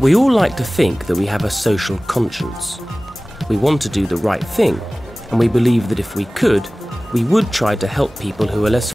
We all like to think that we have a social conscience. We want to do the right thing, and we believe that if we could, we would try to help people who are less